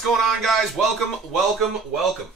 going on, guys? Welcome, welcome, welcome.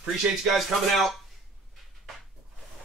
Appreciate you guys coming out.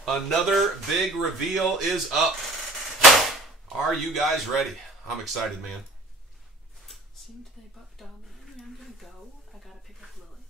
Another big reveal is up. Are you guys ready? I'm excited, man. Seemed they bucked on me. I'm gonna go. I gotta pick up Lily.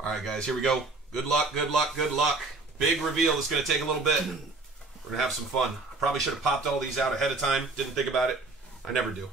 All right, guys, here we go. Good luck, good luck, good luck. Big reveal. It's going to take a little bit. We're going to have some fun. I probably should have popped all these out ahead of time. Didn't think about it. I never do.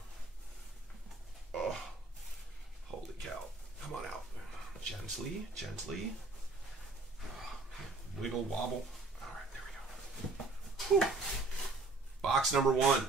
Oh, holy cow. Come on out. Gently, gently. Oh, wiggle, wobble. All right, there we go. Whew. Box number one.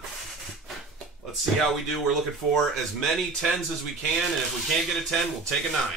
Let's see how we do. We're looking for as many 10s as we can, and if we can't get a 10, we'll take a 9.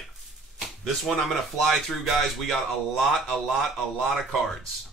This one I'm going to fly through, guys. We got a lot, a lot, a lot of cards.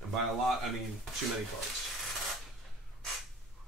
And by a lot, I mean too many cards.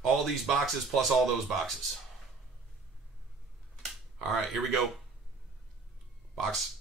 All these boxes plus all those boxes. All right, here we go. Box.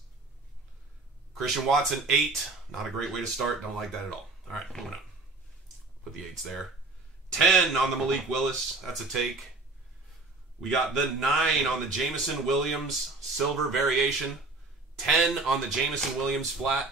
Christian Watson, 8. Not a great way to start. Don't like that at all. All right, moving on. Put the 8s there. 10 on the Malik Willis. That's a take. We got the 9 on the Jameson Williams silver variation. 10 on the Jameson Williams flat.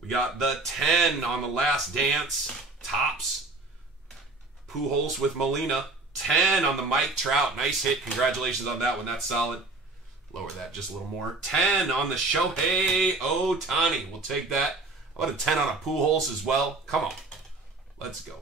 We got the 10 on the Last Dance tops. Pujols with Molina. 10 on the Mike Trout. Nice hit. Congratulations on that one. That's solid. Lower that just a little more. 10 on the Shohei Ohtani. We'll take that. How about a 10 on a Pujols as well? Come on. Let's go.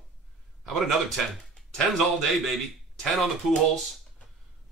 How about another 10? 10's all day, baby. 10 on the Pujols.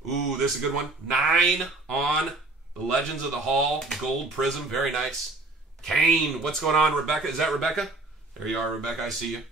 Ooh, this is a good one. 9 on the Legends of the Hall Gold Prism. Very nice. Kane, what's going on, Rebecca? Is that Rebecca? There you are, Rebecca. I see you.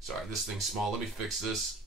Sorry, this thing's small. Let me fix this.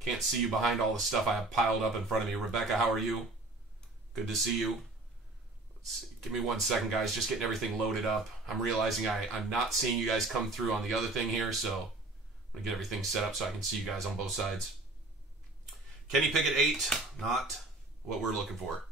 Can't see you behind all the stuff I have piled up in front of me. Rebecca, how are you? Good to see you. See. Give me one second, guys. Just getting everything loaded up. I'm realizing I, I'm not seeing you guys come through on the other thing here, so I'm going to get everything set up so I can see you guys on both sides. Kenny Pickett, 8. Not what we're looking for.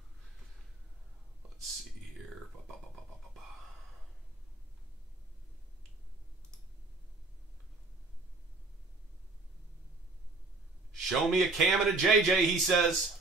Show me a Cam and a JJ, he says.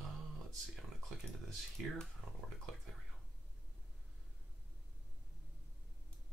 Uh, let's see. I'm going to click into this here. I don't know where to click. There we go.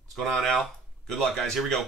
What's going on, Al? Good luck, guys. Here we go.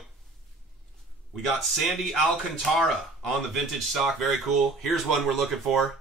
We got Sandy Alcantara on the vintage stock. Very cool. Here's one we're looking for.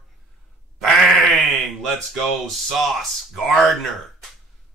Bang! Let's go, Sauce Gardner.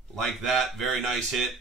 Like that. Very nice hit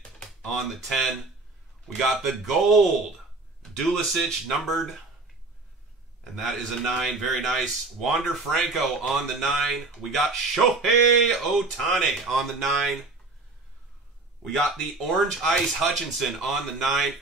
on the 10. We got the gold. Dulicic numbered. And that is a 9. Very nice. Wander Franco on the 9. We got Shohei Ohtani on the 9. We got the Orange Ice Hutchinson on the 9.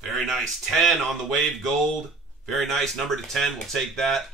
Very nice. 10 on the Wave Gold. Very nice. Number to 10. We'll take that.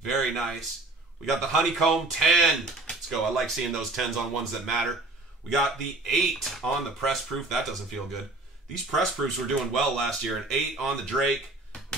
Very nice. We got the Honeycomb 10. Let's go. I like seeing those 10s on ones that matter. We got the 8 on the Press Proof. That doesn't feel good. These Press Proofs were doing well last year. An 8 on the Drake.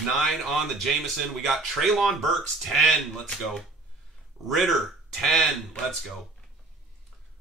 9 on the Jameson. We got Treylon Burks 10. Let's go. Ridder 10. Let's go.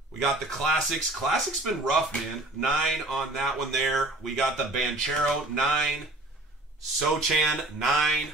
We got the classics. Classics been rough, man. Nine on that one there. We got the Banchero nine. Sochan nine.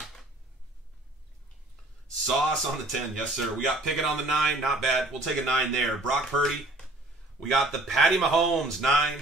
Sauce on the ten, yes sir. We got Pickett on the nine, not bad. We'll take a nine there. Brock Purdy. We got the Patty Mahomes nine.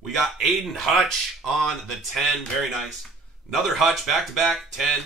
We got Aidan Hutch on the ten, very nice. Another Hutch back to back ten.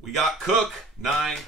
We got Cook nine.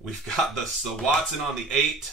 We've got the, the Watson on the eight.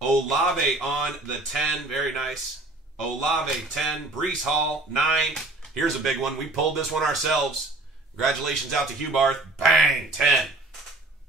Olave on the 10. Very nice. Olave 10. Breece Hall 9. Here's a big one. We pulled this one ourselves. Congratulations out to Hugh Barth. Bang! 10.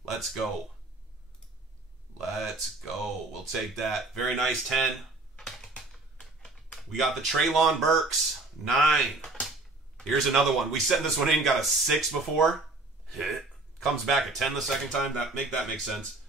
Let's go. Let's go. We'll take that. Very nice 10. We got the Treylon Burks 9. Here's another one. We sent this one in, got a 6 before. Comes back a 10 the second time. That make that make sense.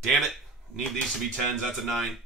Damn it. Need these to be 10s. That's a 9.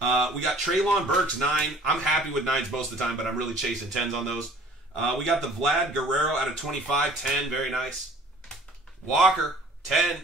Uh, we got Treylon Burks, 9. I'm happy with 9s most of the time, but I'm really chasing 10s on those. Uh, we got the Vlad Guerrero out of 25, 10. Very nice. Walker, 10.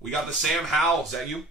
We got the Sam Howell. Is that you?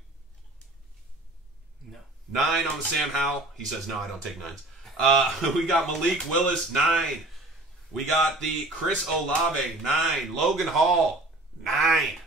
Nine on the Sam Howell. He says, no, I don't take nines. Uh, we got Malik Willis, nine. We got the Chris Olave, nine. Logan Hall, nine.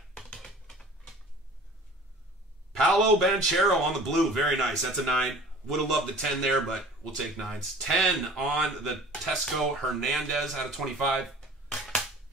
Paolo Banchero on the blue, very nice. That's a nine. Would have loved the 10 there, but we'll take nines. 10 on the Teoscar Hernandez out of 25.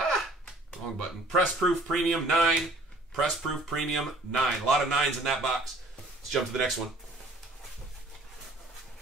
Ah, wrong button. Press Proof Premium, 9. Press Proof Premium, 9. A lot of nines in that box. Let's jump to the next one.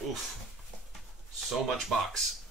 Oof. So much box.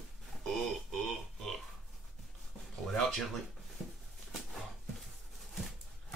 Ooh, ooh, ooh. Pull it out gently.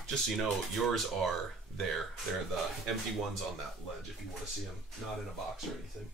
Just so you know, yours are there. They're the empty ones on that ledge if you want to see them. Not in a box or anything.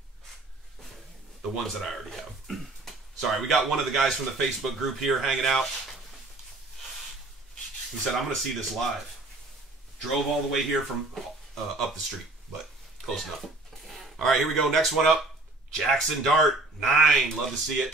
The ones that I already have. Sorry, we got one of the guys from the Facebook group here hanging out. He said, I'm going to see this live. Drove all the way here from uh, up the street, but close enough. All right, here we go. Next one up Jackson Dart, 9. Love to see it.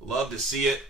Love to see it.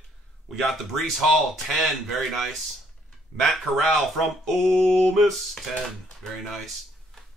We got the Breece Hall, 10. Very nice. Matt Corral from Ole Miss, 10. Very nice.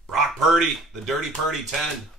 Brock Purdy, the Dirty Purdy, 10.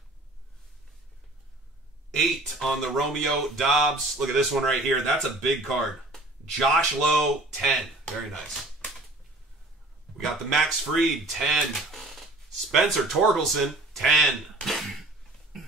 8 on the Romeo Doubs. Look at this one right here. That's a big card. Josh Lowe, 10. Very nice. We got the Max Fried, 10. Spencer Torkelson, 10.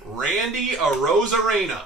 Randy Arozarena.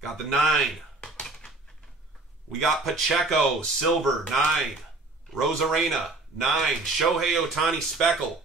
Got the 9. We got Pacheco, silver, 9. Rosarena, 9. Shohei Ohtani Speckle.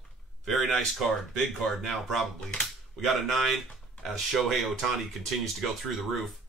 Very nice card. Big card now, probably. We got a 9 as Shohei Ohtani continues to go through the roof.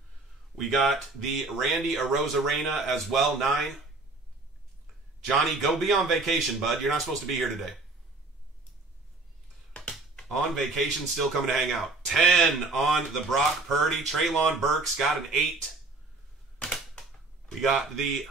We got the Randy Arozarena as well, 9. Johnny, go be on vacation, bud. You're not supposed to be here today. On vacation, still coming to hang out. 10 on the Brock Purdy. Treylon Burks got an 8. We got the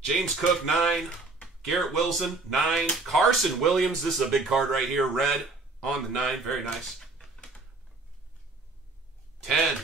James Cook, 9. Garrett Wilson, 9. Carson Williams, this is a big card right here. Red on the 9. Very nice. 10.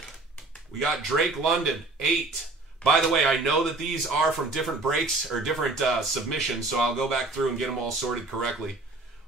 We got Drake London, 8. By the way, I know that these are from different breaks or different uh, submissions, so I'll go back through and get them all sorted correctly.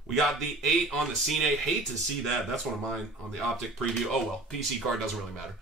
We got the 8 on the Cine. Hate to see that. That's one of mine on the Optic preview. Oh, well. PC card doesn't really matter.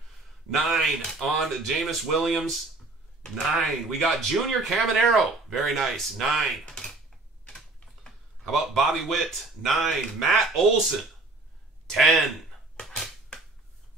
9 on the Jameis Williams. 9. We got Junior Caminero. Very nice. 9. How about Bobby Witt? 9. Matt Olson. 10.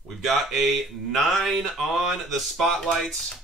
We've got a 9 on the Spotlights.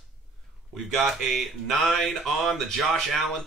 We've got a 9 on the Josh Allen.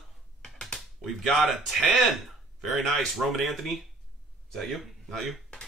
We've got a 10 very nice. Roman Anthony. Is that you? Not you? I'm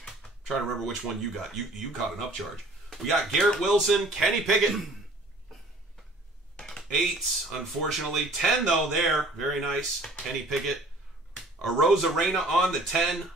trying to remember which one you got. You you caught an upcharge. We got Garrett Wilson, Kenny Pickett. Eight, unfortunately. Ten, though, there. Very nice. Kenny Pickett. Arozarena on the 10.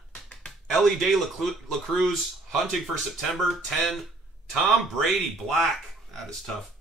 Ellie La, La Cruz, hunting for September. 10. Tom Brady, black. That is tough.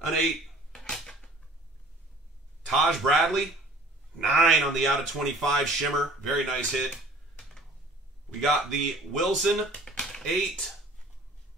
An 8. Taj Bradley, Nine on the out of 25 shimmer. Very nice hit. We got the Wilson, eight,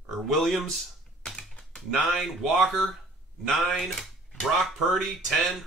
or Williams, nine. Walker, nine. Brock Purdy, 10.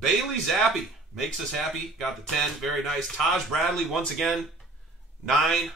Bailey Zappe makes us happy. Got the 10. Very nice. Taj Bradley, once again, nine.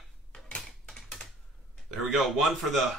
There we go. One for the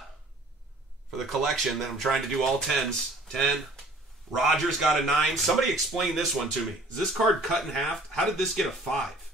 for the collection. Then I'm trying to do all tens. 10. Rogers got a nine. Somebody explain this one to me. Is this card cut in half? How did this get a five?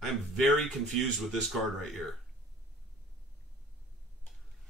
I'm very confused with this card right here.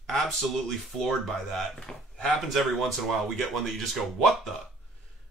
Absolutely floored by that. Happens every once in a while. We get one that you just go, what the?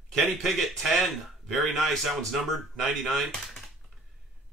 Kenny Pickett, 10. Very nice. That one's numbered, 99.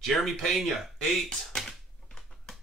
Jeremy Pena, 8.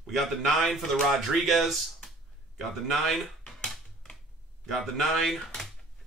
We got the 9 for the Rodriguez. Got the 9. Got the 9.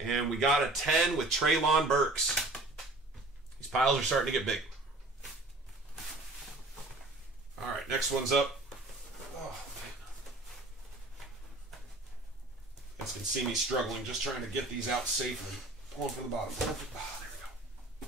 And we got a 10 with Treylon Burks. These piles are starting to get big. All right, next one's up. Oh, You guys can see me struggling just trying to get these out safely. Pulling from the bottom. Oh, there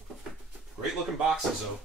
we go. Great looking boxes, though.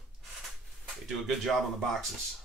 They do a good job on the boxes.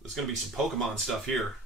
There's going to be some Pokemon stuff here.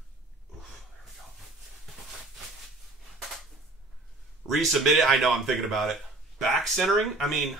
Resubmit it. I know I'm thinking about it. Back centering. I mean,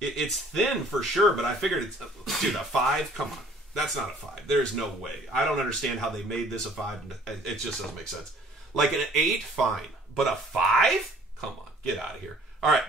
it, it's thin for sure, but I figured it's dude a five. Come on, That's not a five. There's no way. I don't understand how they made this a five. It just doesn't make sense. Like an eight, fine, but a five? Come on, get out of here. All right,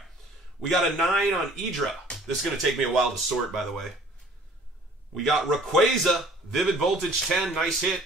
we got a nine on Idra. This is going to take me a while to sort, by the way. We got Rayquaza, Vivid Voltage 10, nice hit.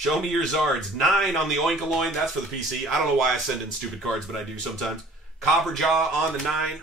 Show me your Zards. Nine on the Oinkologne. that's for the PC. I don't know why I send in stupid cards, but I do sometimes. Copperajah on the nine.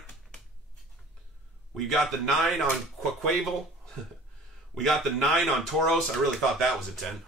We've got the nine on Quaquaval. we got the nine on Tauros. I really thought that was a 10.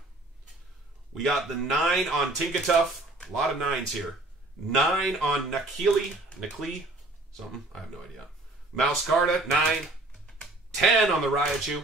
We got the nine on Tinkatuff. A lot of nines here. Nine on Nakili. Nakli. Something. I have no idea. Mouse. Nine. 10 on the Raichu.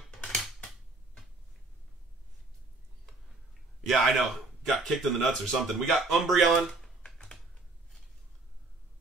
Yeah, I know. Got kicked in the nuts or something. We got Umbreon.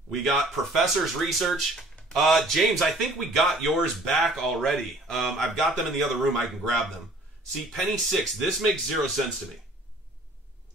We got Professor's Research. Uh, James, I think we got yours back already. Um, I've got them in the other room. I can grab them. See, Penny 6. This makes zero sense to me.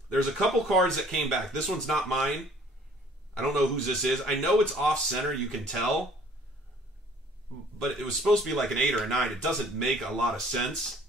There's a couple cards that came back. This one's not mine. I don't know whose this is. I know it's off center. You can tell but it was supposed to be like an eight or a nine. It doesn't make a lot of sense.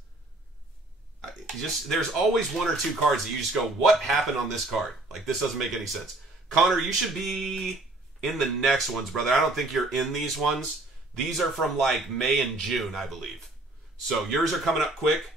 Just there's always one or two cards that you just go, what happened on this card? Like this doesn't make any sense. Connor, you should be in the next ones, brother. I don't think you're in these ones. These are from like May and June, I believe. So yours are coming up quick.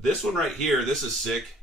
This one right here, this is sick.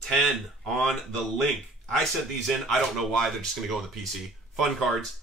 10 on the link. I sent these in. I don't know why. They're just going to go on the PC. Fun cards.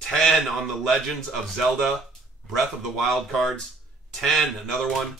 10 on the Legends of Zelda Breath of the Wild cards. 10, another one.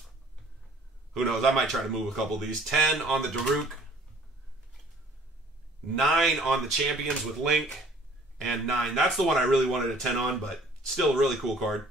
Who knows? I might try to move a couple of these. 10 on the Daruk. 9 on the Champions with Link. And 9. That's the one I really wanted a 10 on, but still a really cool card.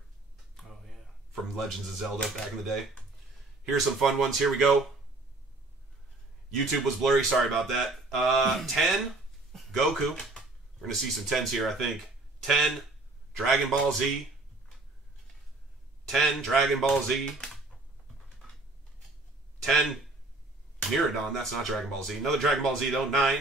Oh, yeah. From Legends of Zelda back in the day. Here's some fun ones. Here we go. YouTube was blurry. Sorry about that. Uh, 10, Goku. We're going to see some 10s here, I think. 10, Dragon Ball Z. 10 Dragon Ball Z. 10 Miraidon. That's not Dragon Ball Z. Another Dragon Ball Z, though. 9.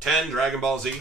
10 Dragon Ball Z.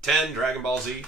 10 Dragon Ball Z.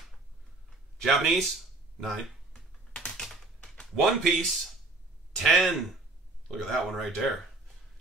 Japanese. 9. One Piece. 10. Look at that one right there.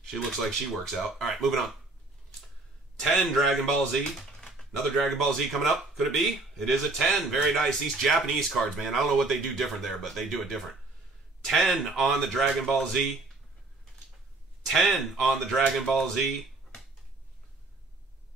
She looks like she works out. All right, moving on. 10 Dragon Ball Z. Another Dragon Ball Z coming up. Could it be? It is a 10. Very nice. These Japanese cards, man. I don't know what they do different there, but they do it different. 10 on the Dragon Ball Z. 10 on the Dragon Ball Z.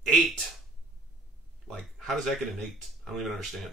8. Like, how does that get an 8? I don't even understand.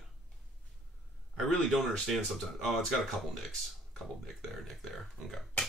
I really don't understand sometimes. Oh, it's got a couple nicks. A couple nick there, nick there. Okay.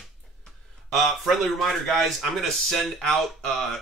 Uh, friendly reminder, guys, I'm going to send out uh,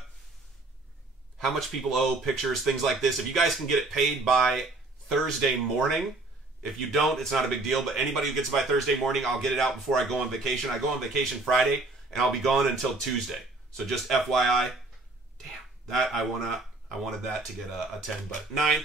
how much people owe, pictures, things like this. If you guys can get it paid by Thursday morning, if you don't, it's not a big deal. But anybody who gets it by Thursday morning, I'll get it out before I go on vacation. I go on vacation Friday, and I'll be gone until Tuesday. So just FYI, damn that I wanna I wanted that to get a, a ten, but nine,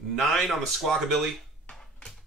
nine on the Squawkabilly,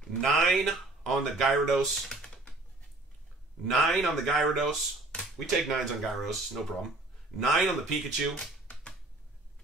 nine on the Gyarados, nine on the Gyarados. We take nines on Gyros, no problem. Nine on the Pikachu.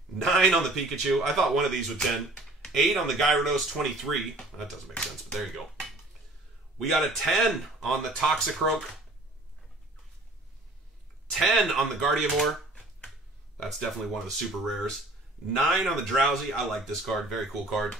Nine on the Pikachu. I thought one of these would ten. 8 on the Gyarados 23. That doesn't make sense, but there you go. We got a 10 on the Toxicroak. 10 on the Guardiamore. That's definitely one of the super rares. 9 on the Drowzee. I like this card. Very cool card.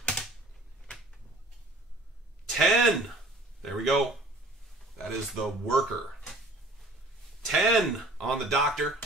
10. There we go. That is the Worker. 10 on the Doctor.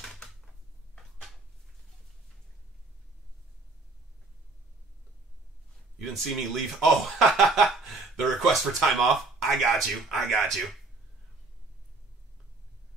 You didn't see me leave. Oh, the request for time off. I got you. I got you.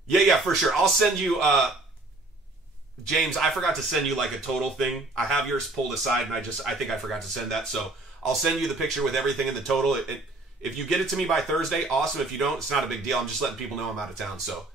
Yeah, yeah, for sure. I'll send you. uh James, I forgot to send you like a total thing. I have yours pulled aside, and I just I think I forgot to send that. So I'll send you the picture with everything in the total. It, it, if you get it to me by Thursday, awesome. If you don't, it's not a big deal. I'm just letting people know I'm out of town. So,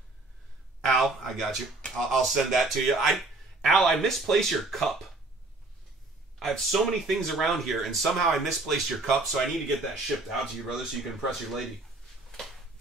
Al, I got you. I'll, I'll send that to you. I, Al, I misplaced your cup. I have so many things around here, and somehow I misplaced your cup, so I need to get that shipped out to you, brother, so you can impress your lady.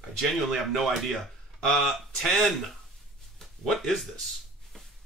I genuinely have no idea. Uh, 10. What is this?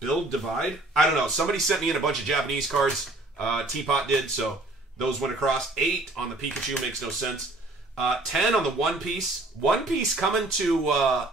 Build Divide? I don't know. Somebody sent me in a bunch of Japanese cards. Uh, Teapot did, so those went across. 8 on the Pikachu makes no sense. Uh, 10 on the One Piece. One Piece coming to uh,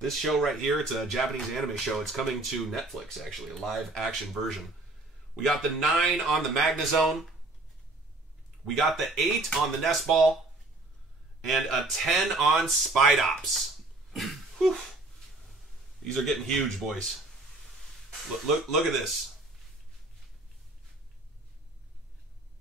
this show right here. It's a Japanese anime show. It's coming to Netflix, actually, a live action version. We got the 9 on the Magnezone. We got the 8 on the Nest Ball. And a 10 on Spidops. Whew. These are getting huge, boys. Look, look, look at this.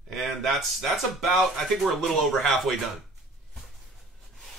And that's that's about. I think we're a little over halfway done.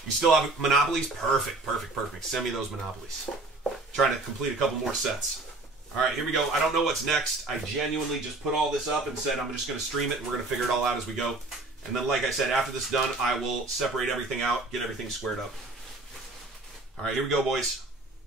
You still have monopolies? Perfect, perfect, perfect. Send me those monopolies. Trying to complete a couple more sets. All right, here we go. I don't know what's next. I genuinely just put all this up and said I'm just going to stream it and we're going to figure it all out as we go. And then, like I said, after this done, I will separate everything out, get everything squared up. All right, here we go, boys.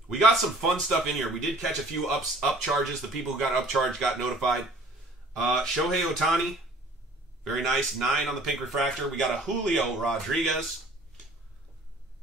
We got some fun stuff in here. We did catch a few ups, up charges. The people who got upcharged got notified. Uh, Shohei Ohtani, very nice. Nine on the pink refractor. We got a Julio Rodriguez.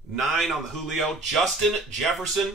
Nine on the Julio. Justin Jefferson.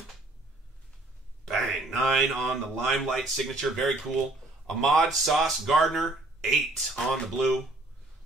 Bang. Nine on the Limelight signature. Very cool. Ahmad Sauce Gardner. Eight on the blue.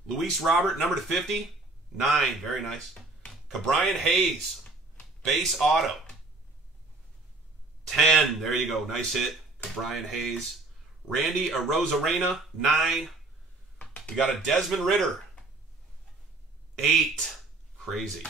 Luis Robert, number to 50. Nine. Very nice. Cabrian Hayes. Base auto. 10. There you go. Nice hit. Cabrian Hayes. Randy Arozarena. Nine. We got a Desmond Ridder. Eight. Crazy.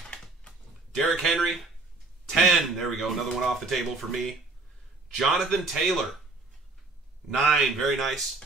Derrick Henry. Ten. There we go. Another one off the table for me. Jonathan Taylor. Nine. Very nice.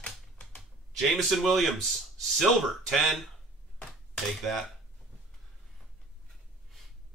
Jameson Williams. Silver. Ten. Take that.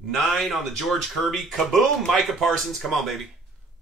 Nine on the George Kirby. Kaboom! Micah Parsons. Come on, baby.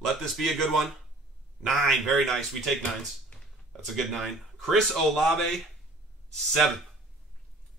Let this be a good one. Nine. Very nice. We take nines. That's a good nine. Chris Olave. Seven.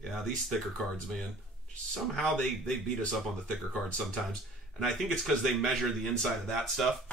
Yeah, these thicker cards, man. Somehow they, they beat us up on the thicker cards sometimes. And I think it's because they measure the inside of that stuff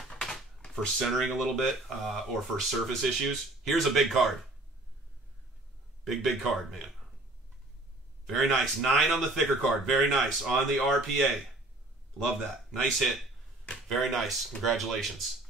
for centering a little bit uh, or for surface issues. Here's a big card. Big, big card, man. Very nice. Nine on the thicker card. Very nice. On the RPA. Love that. Nice hit. Very nice. Congratulations.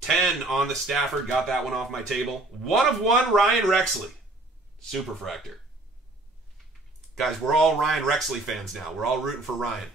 10 on the Stafford. Got that one off my table. One of one, Ryan Rexley. Superfractor. Guys, we're all Ryan Rexley fans now. We're all rooting for Ryan.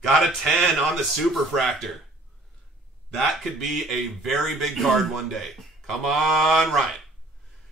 Got a 10 on the Superfractor. That could be a very big card one day. Come on, Ryan.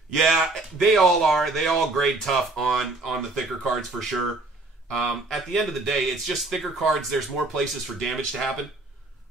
Yeah, they all are. They all grade tough on on the thicker cards for sure. Um, at the end of the day, it's just thicker cards. There's more places for damage to happen.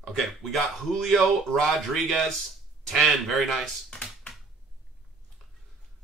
Okay, we got Julio Rodriguez, 10. Very nice.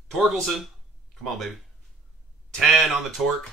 Torkelson, come on, baby. 10 on the torque.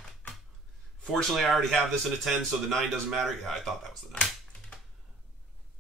Fortunately, I already have this in a 10, so the 9 doesn't matter. Yeah, I thought that was the 9.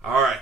All right.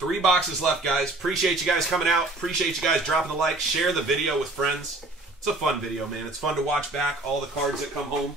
Three boxes left, guys. Appreciate you guys coming out. Appreciate you guys dropping the like. Share the video with friends. It's a fun video, man. It's fun to watch back all the cards that come home.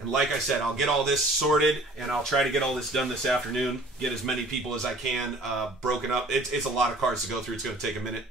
And like I said, I'll get all this sorted, and I'll try to get all this done this afternoon. Get as many people as I can uh, broken up. It's, it's a lot of cards to go through. It's going to take a minute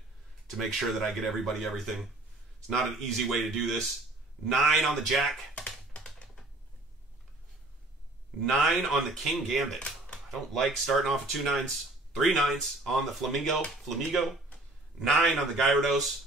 to make sure that I get everybody everything. It's not an easy way to do this. Nine on the Jack. Nine on the Kingambit. I don't like starting off with two nines. Three nines on the Flamingo. Flamingo. Nine on the Gyarados.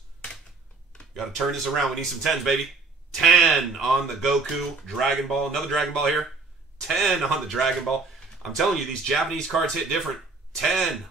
Got to turn this around. We need some tens, baby. 10 on the Goku Dragon Ball. Another Dragon Ball here. 10 on the Dragon Ball. I'm telling you, these Japanese cards hit different. 10.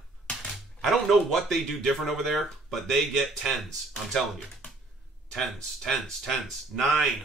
I don't know what they do different over there, but they get 10s. I'm telling you. 10s, 10s, 10s. 9.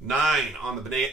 9 on the banana.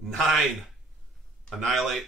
9. Annihilape.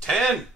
10.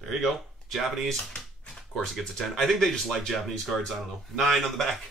There you go. Japanese Of course, it gets a 10. I think they just like Japanese cards. I don't know. 9 on the back.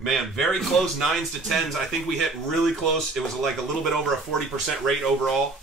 Man, very close 9s to 10s. I think we hit really close. It was like a little bit over a 40% rate overall.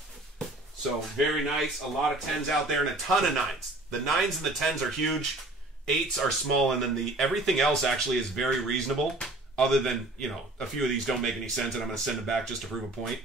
So, very nice. A lot of 10s out there and a ton of 9s. The 9s and the 10s are huge. 8s are small, and then the everything else actually is very reasonable. Other than, you know, a few of these don't make any sense, and I'm going to send them back just to prove a point.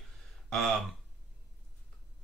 Um,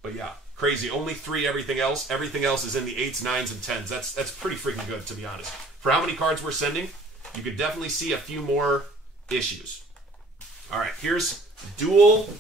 but yeah, crazy. Only three. Everything else, everything else is in the eights, nines, and tens. That's that's pretty freaking good, to be honest. For how many cards we're sending, you could definitely see a few more issues. All right, here's dual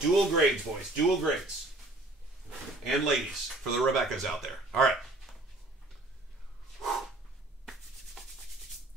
dual grades, boys. Dual grades, and ladies for the Rebecca's out there. All right.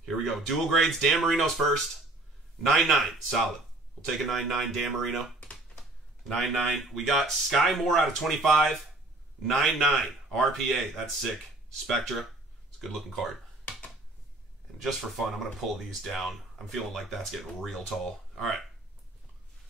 Here we go. dual grades. Dan Marino's first. 9 9. Solid. We'll take a 9 9 Dan Marino. 9 9. We got Skyy Moore out of 25. 9 9. RPA. That's sick. Spectra. It's a good looking card. And just for fun, I'm going to pull these down. I'm feeling like that's getting real tall. All right.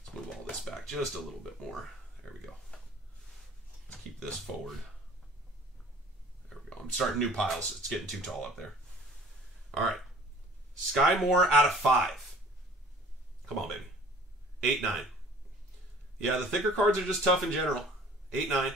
Let's move all this back just a little bit more. There we go. Let's keep this forward. There we go. I'm starting new piles. It's getting too tall up there. All right. Skyy Moore out of five. Come on, baby. Eight nine. Yeah, the thicker cards are just tough in general. Eight nine.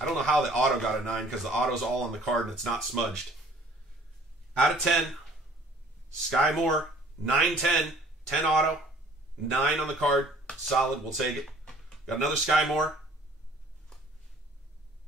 I don't know how the auto got a nine because the auto's all on the card and it's not smudged. Out of ten, Skyy Moore, 9 10, 10 auto, 9 on the card. Solid, we'll take it. Got another Skyy Moore.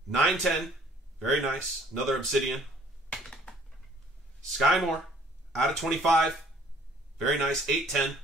9 10, very nice. Another Obsidian. Skyy Moore, out of 25, very nice. 8 10.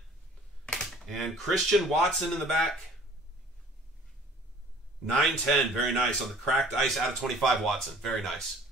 And Christian Watson in the back. 9 10, very nice. On the cracked ice, out of 25, Watson. Very nice.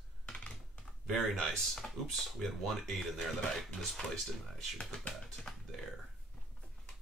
Very nice. Oops, we had one 8 in there that I misplaced, and I should put that there.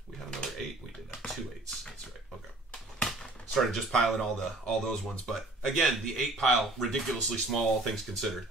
We had another 8. We did have two 8s. That's right. Okay. Started just piling all the all those ones, but again, the 8 pile ridiculously small, all things considered.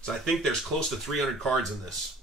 So I think there's close to 300 cards in this.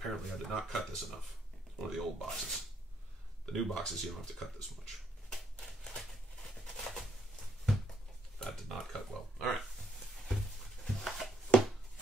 Apparently, I did not cut this enough. One of the old boxes. The new boxes, you don't have to cut this much. That did not cut well. All right.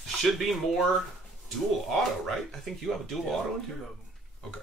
Should be more dual auto, right? I think you have a dual auto in Two here. of them. Okay.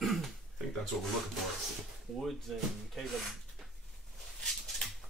I think that's what we're looking for. Woods and Caleb.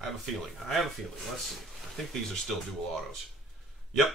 I have a feeling. I have a feeling. Let's see. I think these are still dual autos. Yep.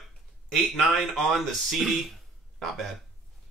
8 9 on the CD. Not bad.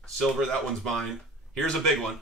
Silver, that one's mine. Here's a big one.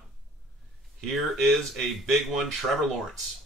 Here is a big one Trevor Lawrence.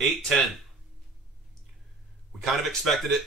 810. We kind of expected it.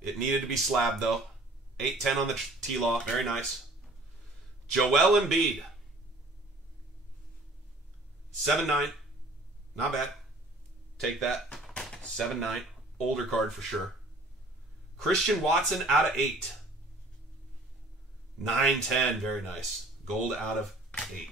It needed to be slabbed, though. 810 on the T Law. Very nice. Joel Embiid. 7 9. Not bad. Take that. 7 9. Older card for sure. Christian Watson out of 8. 9 10. Very nice. Gold out of 8.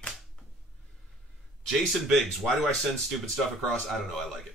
Jason Biggs. Why do I send stupid stuff across? I don't know. I like it.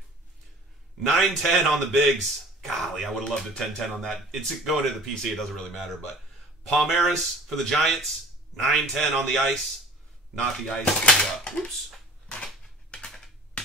Nine ten on the Biggs. Golly, I would have loved a 10 10 on that. It's going to the PC. It doesn't really matter. But Palmeras for the Giants. Nine ten on the ice. Not the ice. The, uh, oops.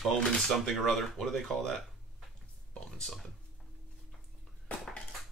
Bowman something or other. What do they call that? Bowman something.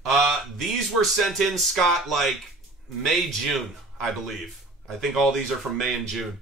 Uh, these were sent in, Scott, like May, June, I believe. I think all these are from May and June.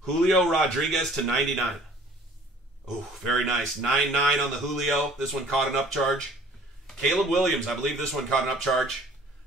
Julio Rodriguez to 99. Oh, very nice. 9 9 on the Julio. This one caught an upcharge. Caleb Williams, I believe this one caught an upcharge.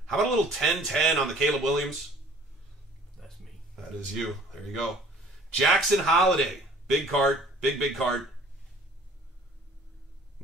How about a little 10 10 on the Caleb Williams? That's me. That is you. There you go. Jackson Holliday. Big card. Big, big card.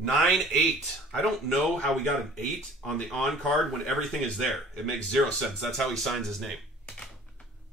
9 8. I don't know how we got an 8 on the on card when everything is there. It makes zero sense. That's how he signs his name.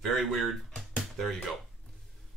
Very weird. There you go.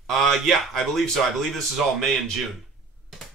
Uh, yeah, I believe so. I believe this is all May and June.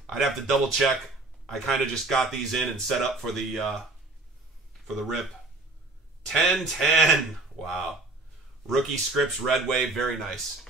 I'd have to double check. I kind of just got these in and set up for the uh, for the rip. 10 10. Wow. Rookie scripts, Red Wave, very nice.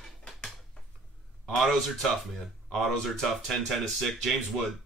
Autos are tough, man. Autos are tough. 10 10 is sick. James Wood.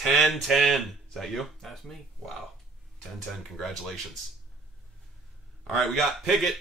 10 10. Is that you? That's me. Wow. 10 10. Congratulations. All right, we got Pickett.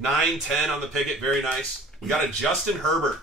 9 10 on the Pickett. Very nice. We got a Justin Herbert.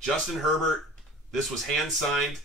Justin Herbert. This was hand signed.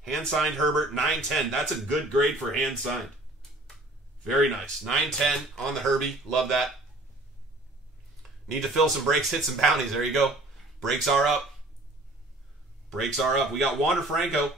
Hand signed Herbert. 9 10. That's a good grade for hand signed. Very nice. 9 10 on the Herbie. Love that. Need to fill some breaks, hit some bounties. There you go. Breaks are up. Breaks are up. We got Wander Franco.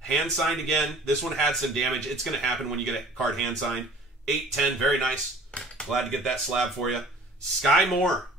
Hand signed again. This one had some damage. It's going to happen when you get a card hand signed. 810. Very nice. Glad to get that slab for you. Skyy Moore.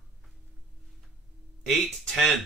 8 10.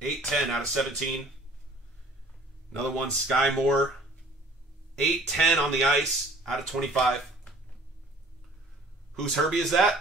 8 10 out of 17. Another one, Skyy Moore. 810 on the ice out of 25. Whose Herbie is that?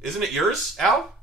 Isn't it yours, Al?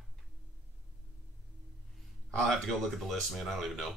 I'll have to go look at the list, man. I don't even know.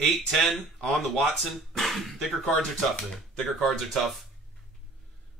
8 10 on the Watson. Thicker cards are tough, man. Thicker cards are tough.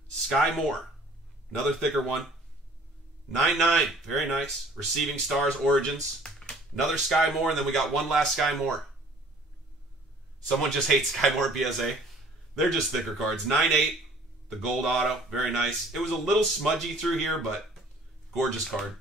Skyy Moore, another thicker one. 9 9, very nice. Receiving Stars Origins. Another Skyy Moore, and then we got one last Skyy Moore. Someone just hates Skyy Moore PSA. They're just thicker cards. 9 8, the gold auto, very nice. It was a little smudgy through here, but gorgeous card.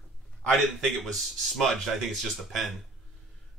I didn't think it was smudged. I think it's just a pen.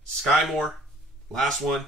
Skyy Moore, last one.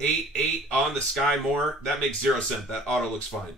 8 8 on the Skyy Moore. That makes zero cent. That auto looks fine.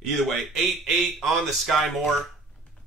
Either way, 8 8 on the Skyy Moore.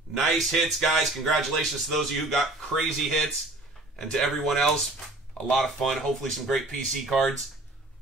Nice hits, guys. Congratulations to those of you who got crazy hits. And to everyone else, a lot of fun. Hopefully, some great PC cards.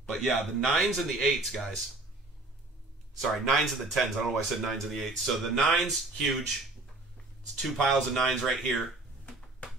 But yeah, the nines and the eights, guys. Sorry, nines and the tens. I don't know why I said nines and the eights. So the nines, huge. It's two piles of nines right here.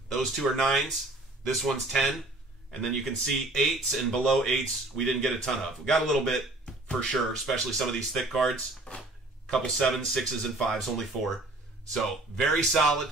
Those two are nines. This one's ten. And then you can see eights and below eights, we didn't get a ton of. We got a little bit for sure, especially some of these thick cards. A couple sevens, sixes, and fives, only four. So very solid,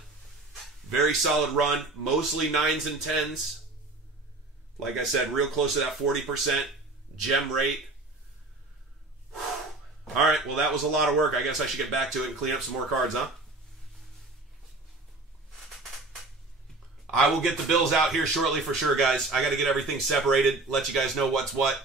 very solid run. Mostly nines and tens. Like I said, real close to that 40% gem rate. All right, well, that was a lot of work. I guess I should get back to it and clean up some more cards, huh? I will get the bills out here shortly for sure, guys. I got to get everything separated, let you guys know what's what.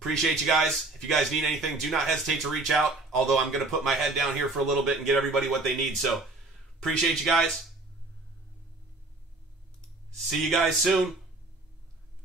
Appreciate you guys. If you guys need anything, do not hesitate to reach out. Although I'm going to put my head down here for a little bit and get everybody what they need. So, appreciate you guys. See you guys soon.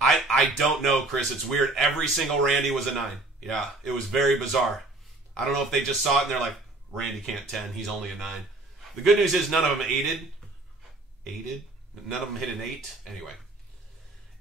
I I don't know, Chris. It's weird. Every single Randy was a nine. Yeah, it was very bizarre. I don't know if they just saw it and they're like, Randy can't ten. He's only a nine. The good news is none of them aided. Aided. None of them hit an eight. Anyway,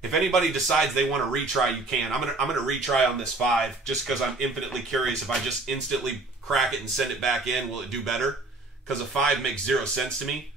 if anybody decides they want to retry, you can. I'm gonna I'm gonna retry on this five just because I'm infinitely curious. If I just instantly crack it and send it back in, will it do better? Because a five makes zero sense to me.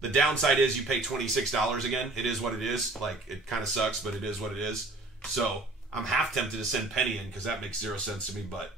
The downside is you pay twenty six dollars again. It is what it is. Like it kind of sucks, but it is what it is. So I'm half tempted to send Penny in because that makes zero sense to me. But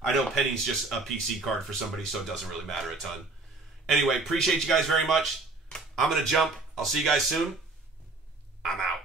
I know Penny's just a PC card for somebody, so it doesn't really matter a ton. Anyway, appreciate you guys very much. I'm gonna jump. I'll see you guys soon. I'm out.